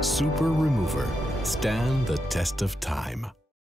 Super Remover. Stand the test of time.